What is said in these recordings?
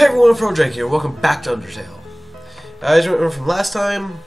Hey everyone, Frodrake here. Welcome back to Undertale. Uh, as you remember from last time,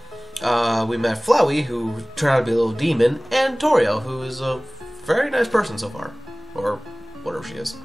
uh, we met Flowey, who turned out to be a little demon, and Toriel, who is a very nice person so far. Or whatever she is.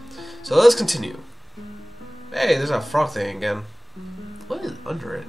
So let's continue. Hey, there's a frog thing again. What is under it?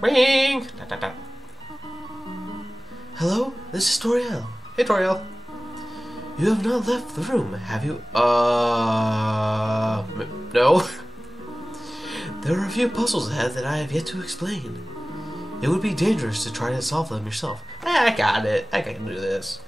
Ring! Hello, this is Toriel. Hey Toriel. You have not left the room, have you? Uh, no. there are a few puzzles ahead that I have yet to explain. It would be dangerous to try to solve them yourself. I got it. I can do this.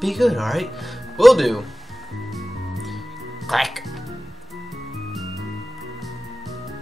Be good, alright? Will do. Click.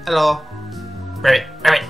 Hello. Rabbit, rabbit.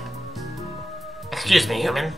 Excuse me, human.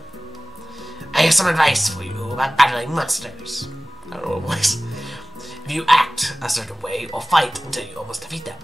I have some advice for you about battling monsters. I don't know voice. If you act a certain way or fight until you almost defeat them,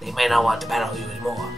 they may not want to battle you anymore. Well,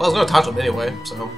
I was gonna touch them anyway, so.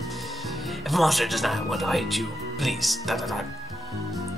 If a monster does not want to fight you, please, da da da.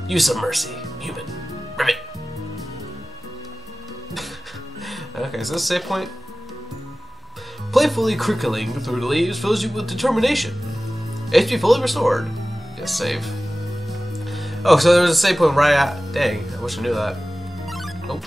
Use some mercy, human. Ribbit. Okay, is this a save point? Playfully crickling through the leaves fills you with determination. HP fully restored. Yes, save. Oh, so there was a save point right at. Dang, I wish I knew that. Nope.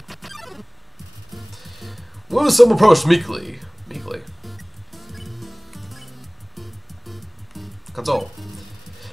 Whimsun approached meekly. Meekly. Console.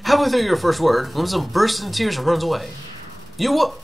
Halfway through your first word, Whimsun bursts into tears and runs away. You what?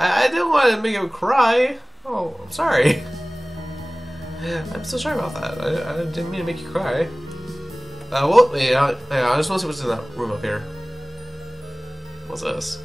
I, I didn't want to make him cry. Oh, I'm sorry. I'm so sorry about that. I, I didn't mean to make you cry. Uh, well, I, I just want to see what's in that room up here. What's this?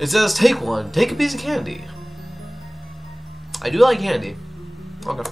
It says, take one. Take a piece of candy. I do like candy. Okay.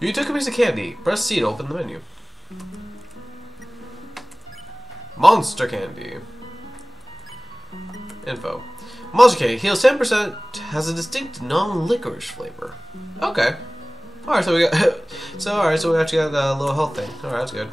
You took a piece of candy. Press C to open the menu. Monster candy. Info. Monster candy heals 10%, has a distinct non-licorice flavor. Okay. Alright, so we got... so, alright, so we actually got a little health thing. Alright, that's good.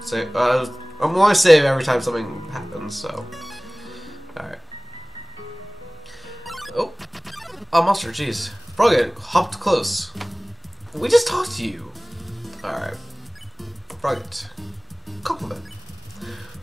Save, uh, I'm going to save every time something happens, so... Alright. Oh. Oh, monster, jeez. Froggit hopped close. We just talked to you. Alright. Froggit. Compliment.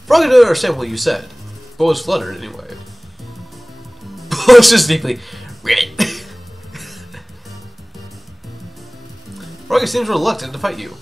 Froggit didn't understand what you said, but was fluttered anyway. Pushes deeply. Ribbit. Froggit seems reluctant to fight you.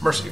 Mercy.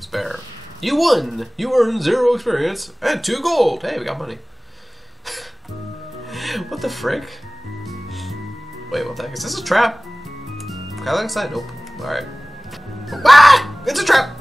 Spare. You won! You earned zero experience and two gold! Hey, we got money. what the frick? Wait, what the heck? Is this a trap? Can I inside? Nope. Alright. Ah! It's a trap!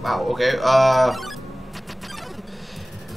Wow, okay, uh...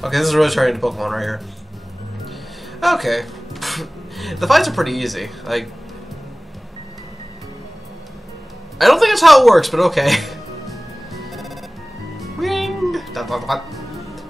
Okay, this is really turning into Pokemon right here. Okay. the fights are pretty easy. Like... I don't think that's how it works, but okay. Ring! Dot, dot, dot.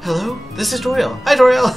Hello, this is Toriel. Hi, Toriel!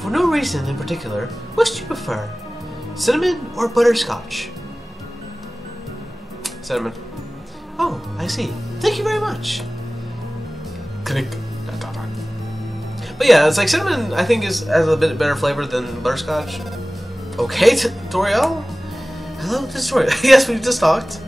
For no reason in particular, which do you prefer? Cinnamon or butterscotch? Cinnamon. Oh, I see. Thank you very much. Click. Dot, dot, dot. But yeah, it's like cinnamon. I think is has a bit better flavor than butterscotch. Okay, Toriel. Hello, this is Toriel. yes, we just talked.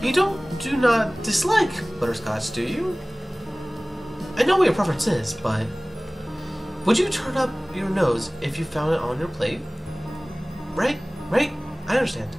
You don't do not dislike butterscotch, do you? I know what your preference is, but would you turn up your nose if you found it on your plate? Right? Right? I understand.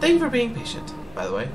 Thank you for being patient, by the way.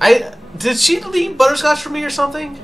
I did she leave butterscotch for me or something?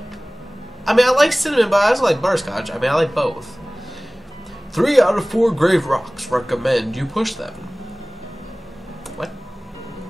I mean, I like cinnamon, but I also like butterscotch. I mean, I like both. Three out of four grave rocks recommend you push them. What?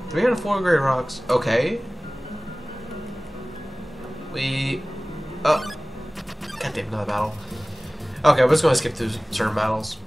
Three out of four grave rocks. Okay. We. Uh. Goddamn, another battle. Okay, we're just going to skip through certain battles.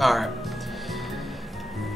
Alright.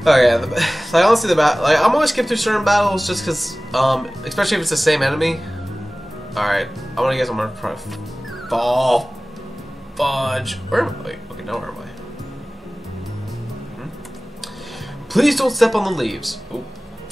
Okay, the, like honestly, the bat like I'm always skip through certain battles just because, um, especially if it's the same enemy. All right, I want to guess I'm try to fall, fudge. Where am I? Wait, okay, now where am I? Hmm? Please don't step on the leaves. Oh,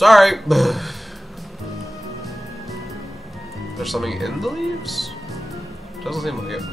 sorry. There's something in the leaves. Doesn't seem like it.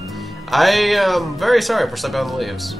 I am very sorry for stepping on the leaves.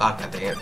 Ah, god dang it.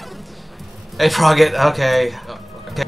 Hey, Froggit, okay. Oh, okay.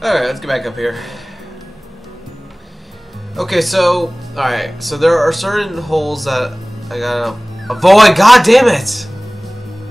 Alright, let's get back up here. Okay, so, alright, so there are certain holes that I gotta avoid. God damn it!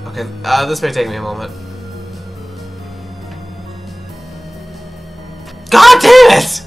Okay, uh, this may take me a moment. God damn it!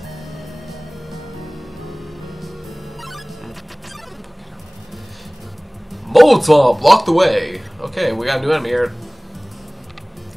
Moldsmal, uh, blocked the way. Okay, we got a new enemy here.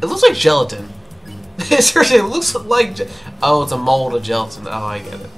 It looks like gelatin. Seriously, it looks like. Oh, it's a mold of gelatin. Oh, I get it.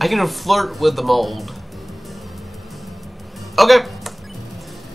I can flirt with the mold. Okay.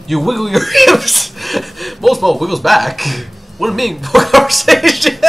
You wiggle your hips. Most mold wiggles back. What do a meaningful conversation.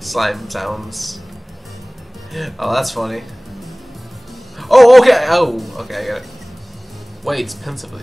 Slime sounds. Oh, that's funny. Oh, okay. Oh, okay, I get it. Waits pensively.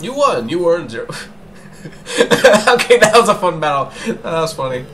You won. You earned zero. okay, that was a fun battle. That was funny.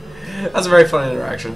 That's a very funny interaction.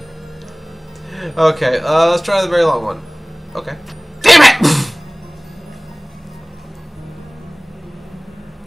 Okay, uh, let's try the very long one. Okay. Damn it!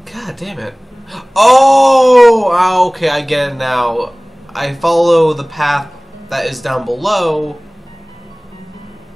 God damn it. Oh, okay, I get it now. I follow the path that is down below.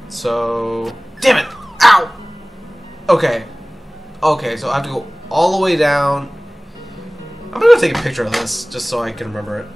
So, damn it! Ow! Okay. Okay, so I have to go all the way down. I'm gonna take a picture of this just so I can remember it.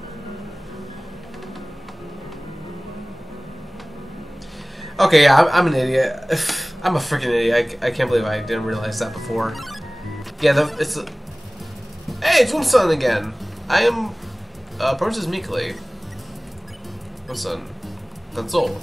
Okay, yeah, I'm, I'm an idiot. I'm a freaking idiot. I, I can't believe I didn't realize that before. Yeah, the, it's. The, hey, it's Wumsun again. I am uh, Princess Mikli. Wumsun. That's all.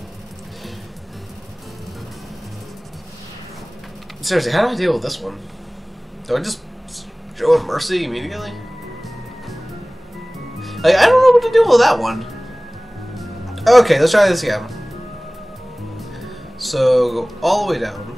Seriously, how do I deal with this one? Do I just show him mercy immediately? Like, I don't know what to do with that one. Okay, let's try this again. So, go all the way down.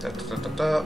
Da, da, da.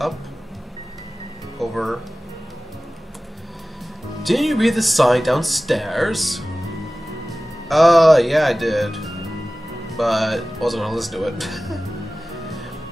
Up. Over. Didn't you read the sign downstairs? Uh, yeah, I did. But wasn't gonna listen to it.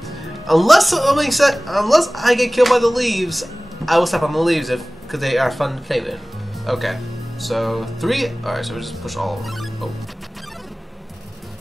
unless something said, unless I get killed by the leaves, I will step on the leaves if because they are fun to play with. Okay, so three. All right, so we just push all of them. Oh.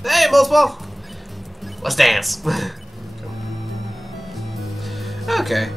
Hey, most ball. Let's dance. Okay.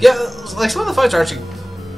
Yeah, like some of the fights are actually.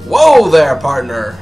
Whoa there, partner.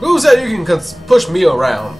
Who said you can push me around?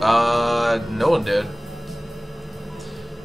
Uh, no one did.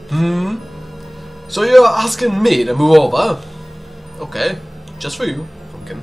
Hmm. So you're asking me to move over? Okay, just for you, pumpkin.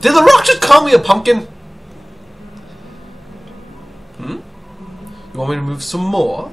Did the rock just call me a pumpkin? Hmm. You want me to move some more?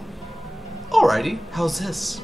Alrighty, how's this?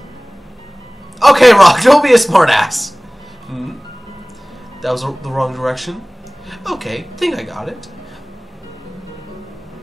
Okay, Rock, don't be a smartass. Hmm? That was the wrong direction? Okay, think I got it.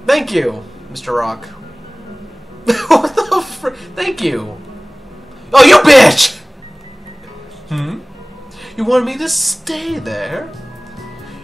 Thank you, Mr. Rock. what the fr- Thank you. Oh, you bitch! Hmm? You wanted me to stay there?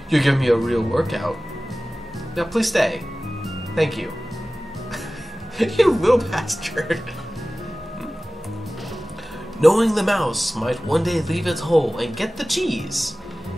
You're giving me a real workout. Now, please stay. Thank you. you little bastard. Knowing the mouse might one day leave its hole and get the cheese,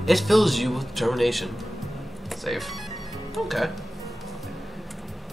it fills you with determination. Save. Okay.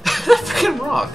that freaking rock.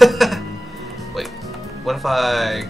Wait, what if I...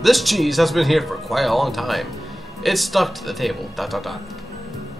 This cheese has been here for quite a long time. It's stuck to the table. Dot dot dot.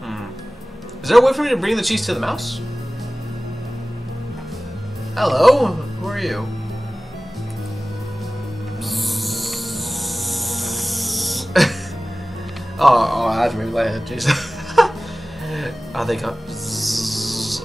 Hmm. Is there a way for me to bring the cheese to the mouse? Hello? Who are you? Oh, oh, I have to move head, jeez. they going?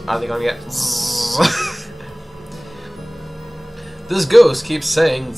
Are they going to get? this ghost keeps saying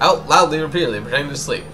out loudly, repeatedly, pretending to sleep.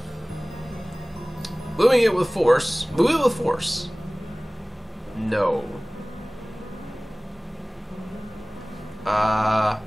Moving it with force. Move it with force. No. Uh,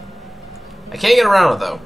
I can't get around it though.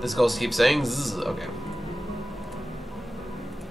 This ghost keeps saying. Okay.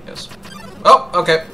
Yes. Oh, okay.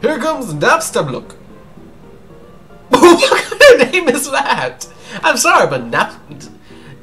Here comes Napstablook. what kind of name is that? I'm sorry, but Nap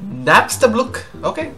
Napstablook. Okay,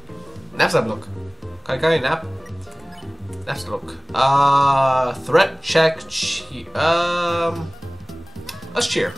Napstablook. Kai Kai Nap. Napstablook. Uh, threat check. Che um, let's cheer.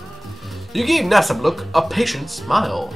You gave Napstablook a patient smile.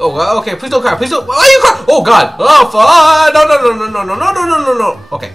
Oh, uh, okay. Please don't cry. Please don't. Why are you crying? Oh God. Oh, fuck. No, no, no, no, no, no, no, no, no, no, no. Okay.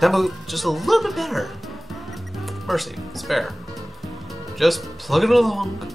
That move just a little bit better. Mercy, spare. Just plug it along.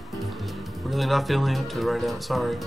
Really not feeling up to it right now. Sorry.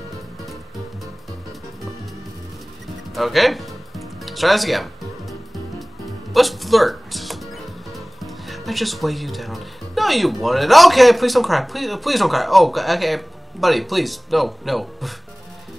Okay. Let's try this again. Let's flirt. I just weigh you down. No, you want it. Okay, please don't cry. Please, please don't cry. Oh, okay, buddy, please. No, no.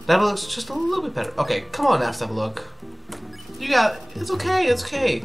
That looks just a little bit better. Okay, come on, Naps, have a look. You got. It's okay. It's okay.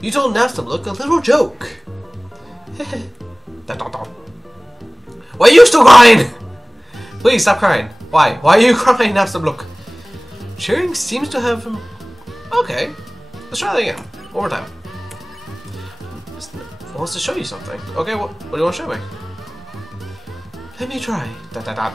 You told Napstablook a little joke. Why are you still crying? Please stop crying. Why? Why are you crying, Naps, look? Cheering seems to have. Um, okay, let's try that again. One more time wants to show you something. Okay, what, what do you want to show me? Let me try. Da da da.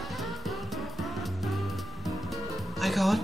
I got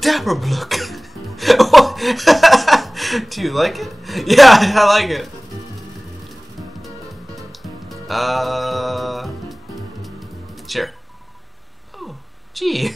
Dapper Blook. do you like it? Yeah, I like it. Uh, sure. Oh, gee.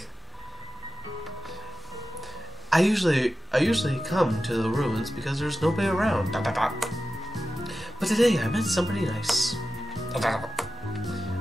I usually I usually come to the ruins because there's nobody around. But today I met somebody nice.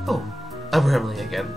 Oh, I'm rambling again.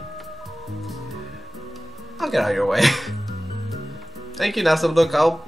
I'll get out of your way. Thank you, Nasa. Look, I'll.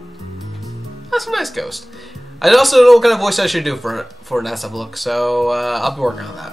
That's a nice ghost. I also don't know what kind of voice I should do for for Napstablook, so uh, I'll be working on that.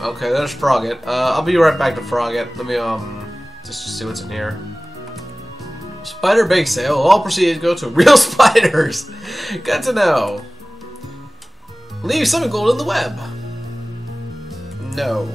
Okay, there's Froggit. Uh, I'll be right back to Froggit. Let me um just see what's in here. Spider bake sale. All proceeds go to real spiders. Good to know. Leave some gold in the web. No.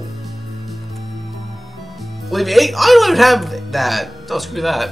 Eight. I don't even have that. Don't screw that.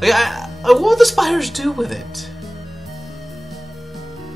Like, I, I, what would the spiders do with it?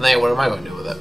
Then what am I going to do with it?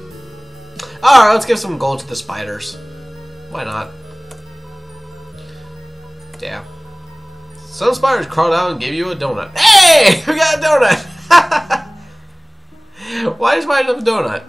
Alright, let's give some gold to the spiders. Why not? Yeah. Some spiders crawled out and gave you a donut. Hey! We got a donut! Why does mine have a donut?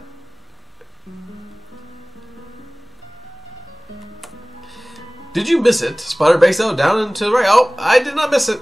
Did you miss it? Spider Baso down and to the right. Oh, I did not miss it.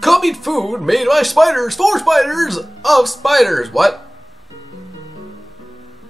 Come eat food made by spiders for spiders of spiders. What?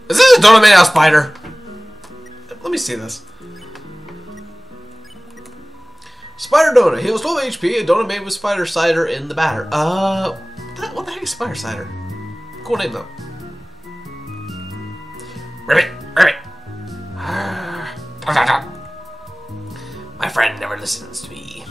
Is this a donut made out of spider? Let me see this. Spider Donut heals 12 HP. A donut made with spider cider in the batter. Uh, what the, heck is spider cider? Cool name though. Ribbit, ribbit. My friend never listens to me.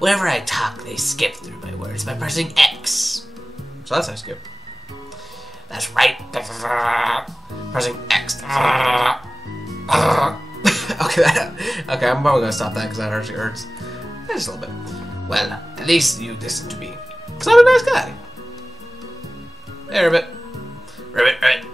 Whenever I talk, they skip through my words by pressing X. So that's how I skip. That's right. Pressing X. okay, that, okay, I'm probably gonna stop that because that hurts. hurts. Just a little bit. Well, at least you listen to me. Cause I'm a nice guy. Hey, Ribbit. Ribbit, ribbit.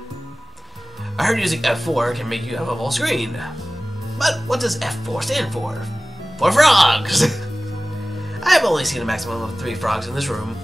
I heard using F4 can make you have a full screen. But what does F4 stand for? For frogs! I have only seen a maximum of three frogs in this room.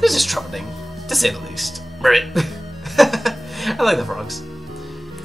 This is troubling, to say the least. Ribbit. I like the frogs.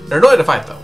They're annoying to fight, though.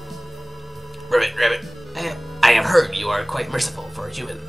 Ribbit, ribbit. I, I have heard you are quite merciful for a human.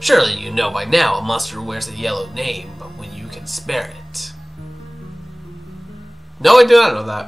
Surely you know by now a monster wears a yellow name, but when you can spare it. No, I do not know that.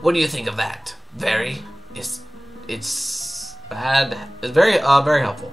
What do you think of that? Very? It's it's bad. It's very uh very helpful.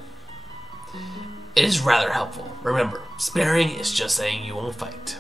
It is rather helpful. Remember, sparing is just saying you won't fight.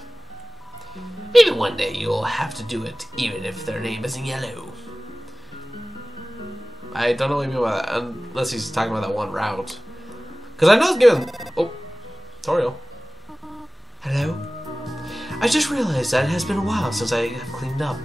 Maybe one day you'll have to do it, even if their name isn't yellow. I don't know what you mean by that, unless he's talking about that one route. Because I know it's given. Oh, tutorial. Hello. I just realized that it has been a while since I have cleaned up.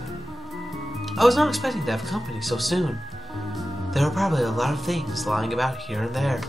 I was not expecting to have company so soon. There are probably a lot of things lying about here and there.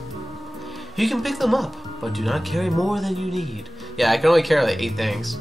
You can pick them up, but do not carry more than you need. Yeah, I can only carry like eight things.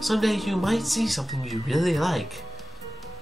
Someday you might see something you really like.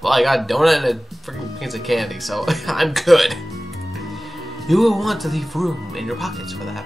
Well, I got a donut and a freaking piece of candy, so I'm good. You will want to leave room in your pockets for that.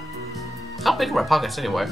How big are my pockets anyway?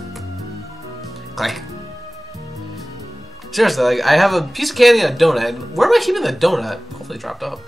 Click. Seriously, like I have a piece of candy and a donut. Where am I keeping the donut? Hopefully, dropped up.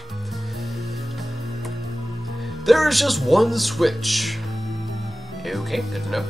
There is just one switch. Okay, good to know.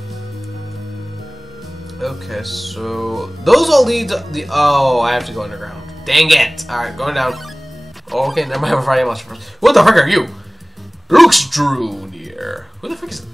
Okay, so those all lead to the. Oh, I have to go underground. Dang it! All right, going down. Okay, never mind. We're monster first. What the frick are you? Loox drew near. Who the frick is?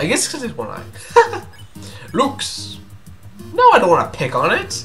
I guess because it's one eye. Loox. No, I don't want to pick on it.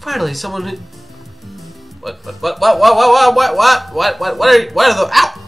Finally, someone who. What? What? What? What? What? What? What? What? What? What? What are? What are the? Ow!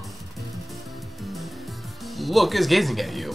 Look is gazing at you.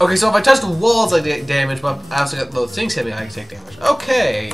Okay, so if I touch the walls, I get damage, but I also got those things hit me, I can take damage. Okay.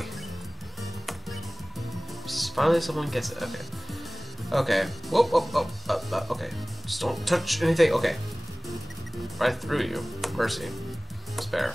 Finally, someone gets it. Okay. Okay. Whoa, whoa, whoa. Uh, uh, okay. Just don't touch anything. Okay. Right through you. Mercy. Spare.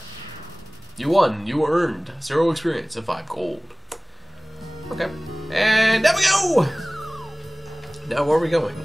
You won. You earned zero experience and five gold. Okay. And there we go! Now, where are we going?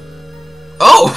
Oh!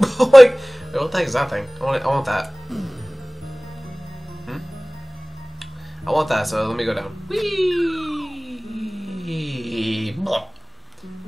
like, what the heck is that thing? I want, I want that. Hmm? I want that, so let me go down. Whee!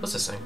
What's this thing?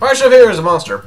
Parsha here is a monster.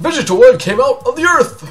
Vegetoid came out of the earth!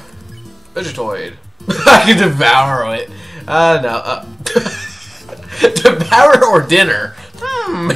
Vegetoid. I can devour it. Uh, no. Uh, devour or dinner? Hmm.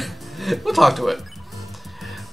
We'll talk to it.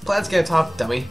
Plants can't talk, dummy.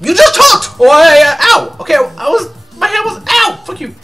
You just talked! Oh, uh, ow! Okay, I was... My hand was... Ow! Fuck you.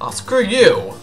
I'll screw you.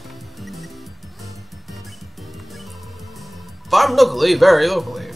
Farm locally, very locally.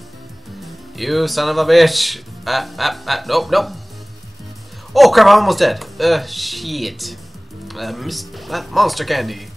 You son of a bitch. Ah, ah, ah, nope, nope. Oh crap, I'm almost dead. Uh, shit. Uh, miss, uh, monster candy.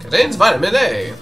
Contains vitamin A.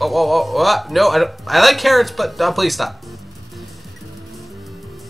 Oh, oh, oh, what? No, I don't. I like carrots, but uh, please stop.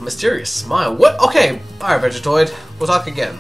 Mysterious smile. What? Okay, alright, Vegetoid. We'll talk again.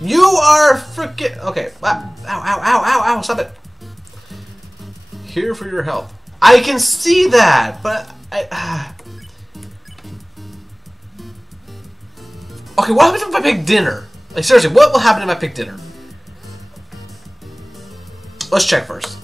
You are freaking. Okay. Ow, ow, ow, ow, ow, stop it. Here for your health. I can see that, but I. Uh... Okay, what happens if I pick dinner? Like, seriously, what will happen if I pick dinner? Let's check first.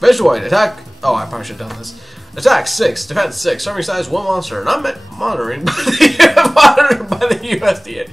Vegetoid, attack. Oh, I probably should have done this. Attack 6, defense 6, serving size 1 monster, not monitoring by the, monitored by the USDA.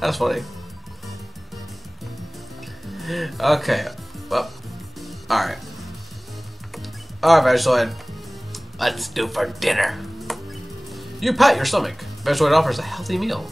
That's funny. Okay, well, alright. Alright, Vegetoid. Let's do for dinner. You pat your stomach. Vegetoid offers a healthy meal.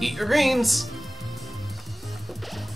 Eat your greens.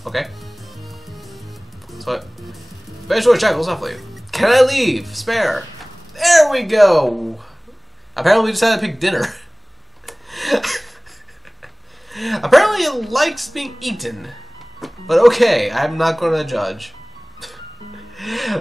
Okay. So, Vegetoid chuckles softly. Can I leave? Spare. There we go. Apparently, we decided to pick dinner. Apparently, it likes being eaten. But okay, I'm not going to judge.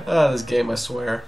oh, this game, I swear.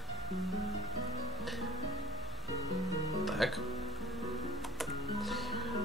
The heck?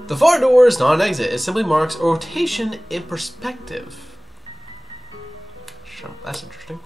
The far door is not an exit. It simply marks a rotation in perspective. That's interesting.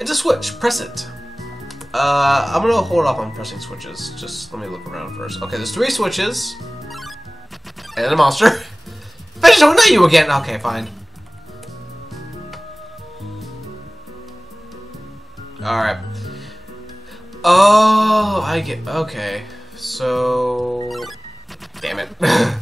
It's a switch. Press it. Uh, I'm gonna hold off on pressing switches. Just let me look around first. Okay, there's three switches. And a monster. Fish, don't know you again! Okay, fine. Alright. Oh, I get... Okay. So... Damn it.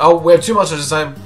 oh, we have two monsters this time.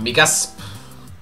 Migosp.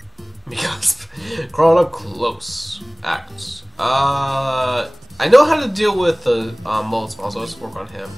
Migosp. Crawl up close. Act. Uh... I know how to deal with the uh, Moldsmal, so let's work on him.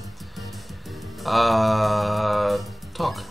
Uh... Talk.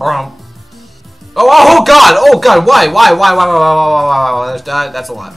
Oh, oh, oh God! Oh, God! Why? Why? Why? Why? Why? Why? Why? Why? Why? why? That's, that, that's a lot.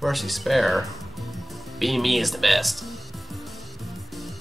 Mercy spare. Being me is the best.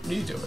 What are you doing?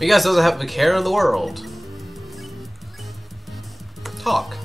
Guys doesn't have a care in the world. Talk.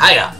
Hiya.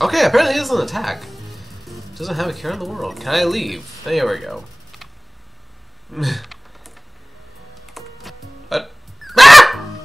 Okay, apparently he doesn't attack. Doesn't have a care in the world. Can I leave? There we go. what? Ah!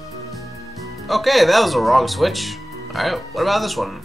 Okay, that was the wrong switch. Alright, what about this one?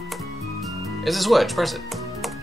It's a switch, press it.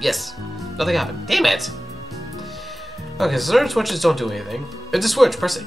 Yes. Nothing happened. Damn it! Okay, so certain switches don't do anything. It's a switch, press it.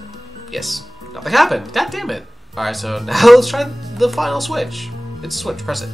Yes. Nothing happened. God damn it. Alright, so now let's try the final switch. It's a switch, press it.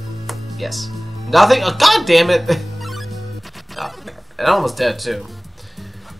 Yes. Nothing. Oh, God damn it! oh, and almost dead too.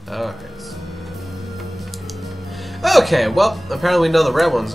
Alright. Okay, well, apparently we know the red ones.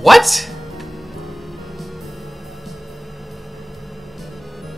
What?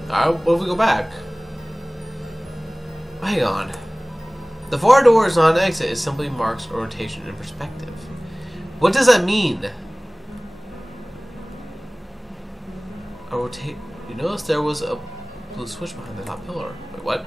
Alright, what if we go back? Hang on. The far door is not an exit, it simply marks a rotation in perspective. What does that mean? A rotate. You notice there was a blue switch behind the top pillar. Wait, what?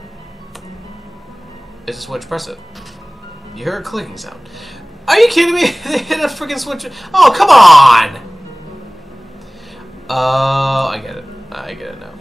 It's a switch, press it. You hear a clicking sound. Are you kidding me? they hit a freaking switch. Oh, come on! Uh, I get it. I get it now.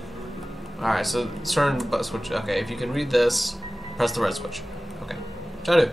Alright, so certain switch. Okay, if you can read this, press the red switch. Okay. Try to.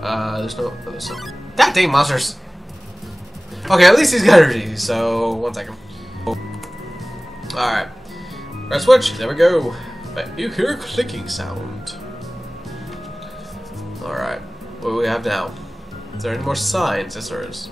Uh, there's no. No God dang monsters! Okay, at least he's got energy, so. One second. Alright. Red switch, there we go. But you hear a clicking sound. Alright. What do we have now? Is there any more signs? Yes, there is.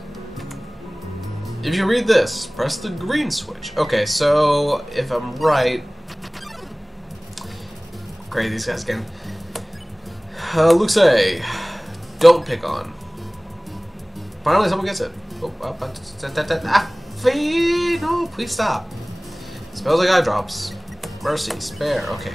If you read this, press the green switch. Okay, so if I'm right... Great, these guys again. Uh, Luke say, don't pick on. Finally, someone gets it. Oh, ah, no, please stop. Smells like eye drops. Mercy, spare. Okay.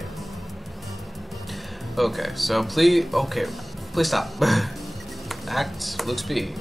Okay, so please, okay, please stop. Act, Luke B.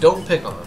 Don't pick on.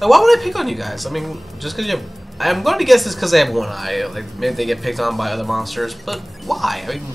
Like, why would I pick on you guys? I mean, just because you have... I'm going to guess it's because they have one eye. Like, maybe they get picked on by other monsters. But why? I mean,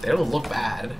they don't look bad.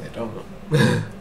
They don't.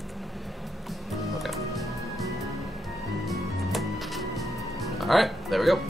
Alright, there we go.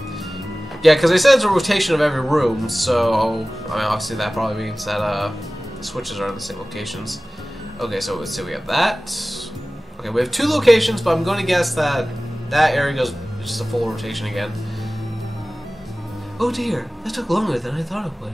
Yeah, because they said it's a rotation of every room, so... I mean, obviously that probably means that, uh... The switches are in the same locations. Okay, so let's see, we have that. Okay, we have two locations, but I'm going to guess that that area goes just a full rotation again. Oh dear, that took longer than I thought it would.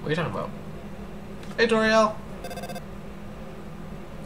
What are you talking about? Hey, Toriel.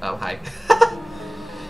Oh, hi.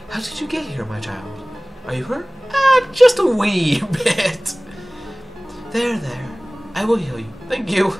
How did you get here, my child? Are you hurt? Ah, just a wee bit. There, there. I will heal you. Thank you.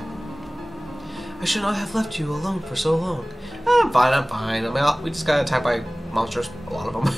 I should not have left you alone for so long. I'm fine, I'm fine. I mean, we just got attacked by monsters, a lot of them.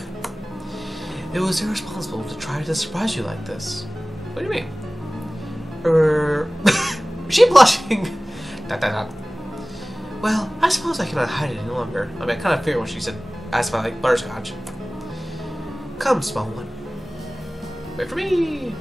it was irresponsible to try to surprise you like this. What do you mean? Er, she blushing. dot, dot, dot. Well, I suppose I cannot hide it any longer. I mean, I kind of fear when she said, asked about like butterscotch. Come, small one. Wait for me.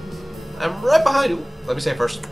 I'm right behind you. Let me say first.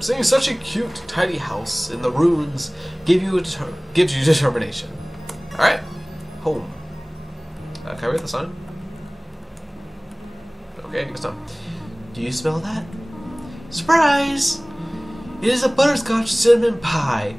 Seeing such a cute, tidy house in the ruins give you gives you determination. All right, home. Uh, can I read the sign? Okay, I guess not. Do you smell that? Surprise! It is a butterscotch cinnamon pie.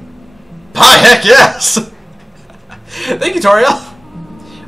Pie, heck yes! Thank you, Toriel.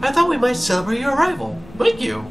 I thought we might celebrate your arrival. Thank you.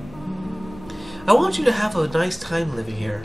I want you to have a nice time living here.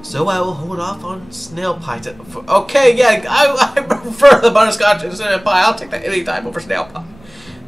So I will hold off on snail pie. Okay, yeah, I, I prefer the butterscotch to snail pie. I'll take that any time over snail pie.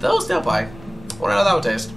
Was snail pie. Wonder how that would taste.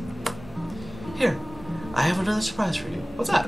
Here, I have another surprise for you. What's that?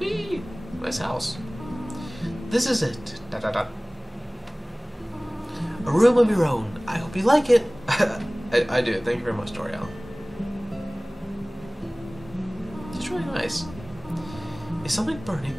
Whee! Nice house. This is it. Da da da. A room of your own. I hope you like it. I, I do. Thank you very much, Toriel. Really nice. Is something burning?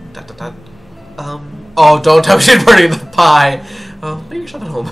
Um. Oh, don't tell me she's burning the pie. Um, maybe you're at home.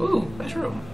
Ooh, nice room.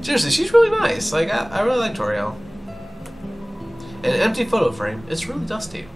Seriously, she's really nice. Like, I, I really like Toriel. An empty photo frame. It's really dusty.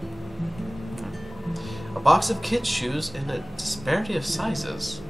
A box of kids' shoes in a disparity of sizes.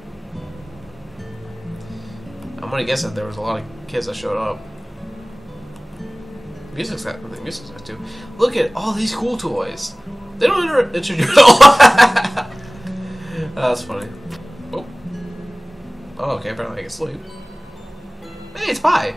I'm gonna guess that there was a lot of kids that showed up. Music's got the music's got too. Look at all these cool toys. They don't introduce all. That's funny. Oh. Oh, okay. Apparently I can sleep. Hey, it's pie.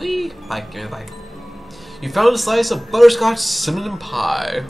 Wee. Pie. Give me the pie. You found a slice of butterscotch cinnamon pie.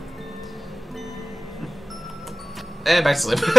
And back to sleep.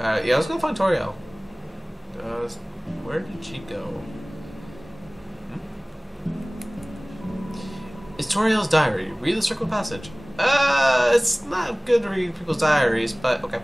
uh, yeah, let's go find Toriel. Uh, where did she go? Hmm? It's Toriel's diary. Read the circle passage. Uh, it's not good to read people's diaries, but okay.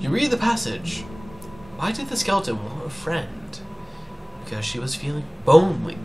You read the passage. Why did the skeleton want a friend? Because she was feeling lonely.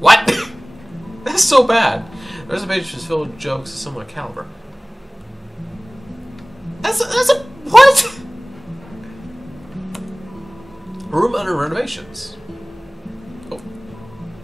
What? That's so bad. There's a page that's filled with jokes of similar caliber. That's a, that's a what? Room under renovations. Oh,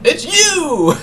it's you!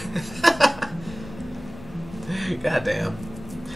God damn.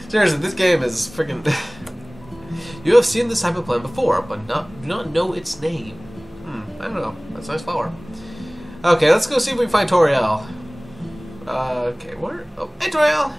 Seriously, this game is freaking. you have seen this type of plant before, but not do not know its name. Hmm, I don't know. That's a nice flower. Okay, let's go see if we can find Toriel. Uh, okay, where? Oh, hey, Toriel!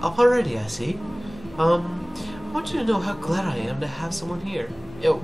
Up already, I see. Um, I want you to know how glad I am to have someone here. Yo,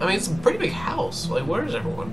I mean, it's a pretty big house. Like, where is everyone?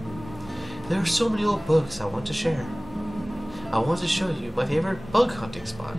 There are so many old books I want to share. I want to show you my favorite bug hunting spot.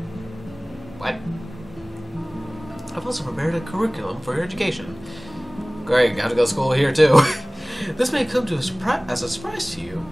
What? I've also prepared a curriculum for your education. Great, got to go to school here too. this may come to a as a surprise to you,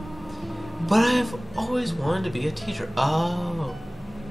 but I have always wanted to be a teacher. Oh.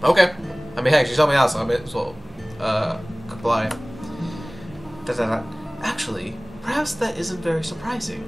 Okay. I mean, heck, she told me out, so I may as well uh, comply. Da, da, da. Actually, perhaps that isn't very surprising.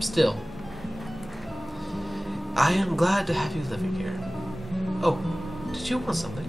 Still, I am glad to have you living here. Oh, did you want something?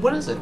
What is it?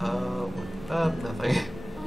Uh, uh, nothing.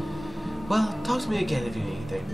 well, talk to me again if you need anything.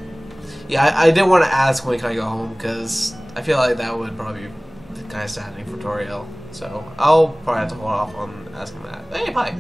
Yeah, I, I didn't want to ask when can I go home because I feel like that would probably be kind of saddening for Toriel. So I'll probably have to hold off on asking that. Hey, pie.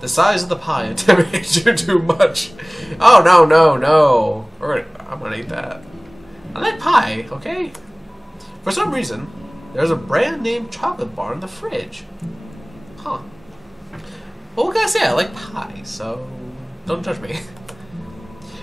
The size of the pie intimidates you too much. Oh no no no! I'm gonna eat that. I like pie. Okay. For some reason, there's a brand name chocolate bar in the fridge. Huh. Well, what can I say? I like pie, so don't judge me.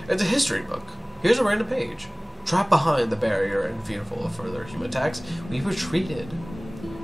It's a history book. Here's a random page. Trapped behind the barrier and fearful of further human attacks, we retreated.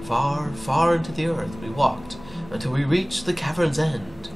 Far, far into the earth we walked until we reached the cavern's end.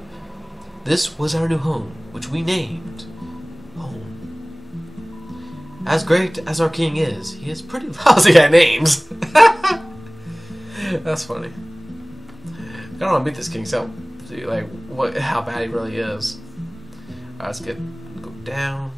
This was our new home, which we named home. As great as our king is, he is pretty lousy at names. That's funny. I don't want to meet this king, so see like what how bad he really is. Alright, let's get go down.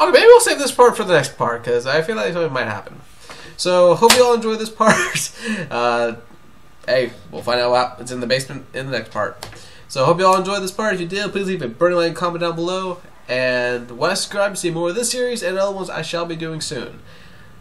Okay, maybe we'll save this part for the next part because I feel like something might happen. So hope you all enjoyed this part. Uh, hey, we'll find out what it's in the basement in the next part. So hope you all enjoyed this part. If you did, please leave a burning like comment down below. And subscribe to see more of this series and other ones I shall be doing soon.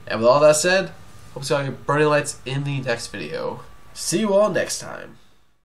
And with all that said, hope to see all your burning lights in the next video. See you all next time.